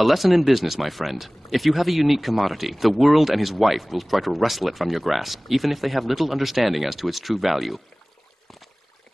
A lesson in business, my friend. If you have a unique commodity, the world and his wife will try to wrestle it from your grasp, even if they have little understanding as to its true value.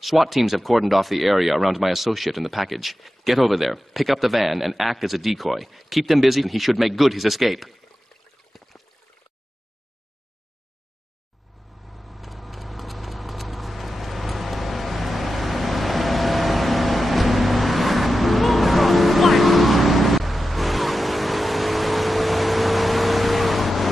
SWAT teams have cordoned off the area around my associate in the package. Get over there, pick up the van, and act as a decoy. Keep them busy, and he should make good his escape.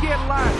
How'd you get light?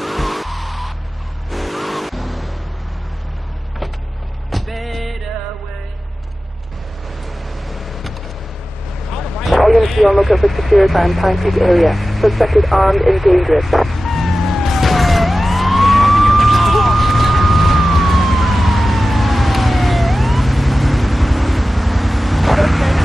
All units be on lookout for security and Pike Creek area. Suspect is armed and dangerous.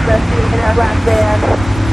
Rescue in a black van.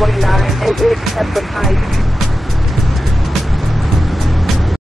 29 and it's at the height.